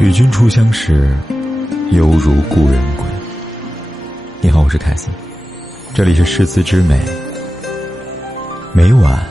与君初相识，犹如故人归。你好，我是凯森，这里是诗词之美，每晚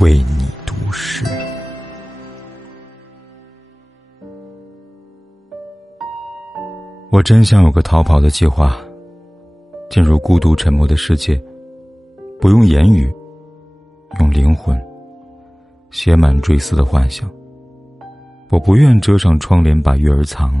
为你读诗。我真想有个逃跑的计划，进入孤独沉默的世界，不用言语，用灵魂写满追思的幻想。我不愿遮上窗帘把月儿藏，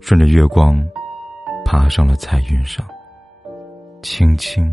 顺着月光爬上了彩云上，轻轻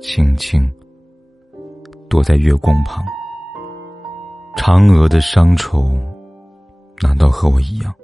轻轻躲在月光旁。嫦娥的伤愁，难道和我一样？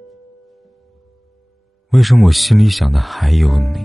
为什么我心里想的还有你？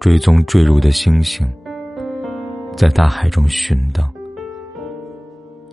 追踪坠入的星星，在大海中寻荡。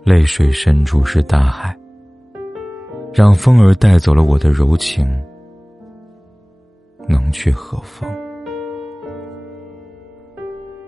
泪水深处是大海，让风儿带走了我的柔情，能去何方？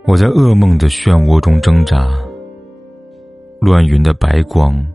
我在噩梦的漩涡中挣扎，乱云的白光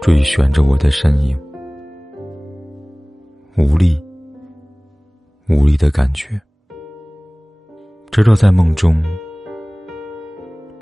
追旋着我的身影。无力，无力的感觉，直到在梦中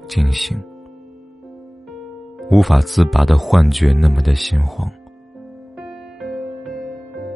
惊醒，无法自拔的幻觉那么的心慌。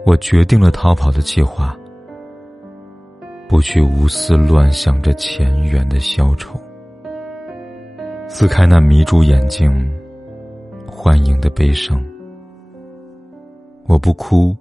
我决定了逃跑的计划，不去无思乱想着前缘的消愁，撕开那迷住眼睛幻影的悲伤。我不哭。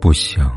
不想，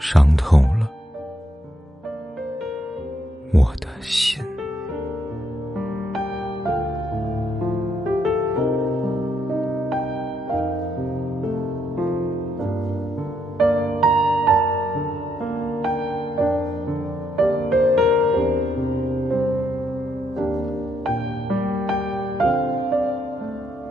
伤透了我的心。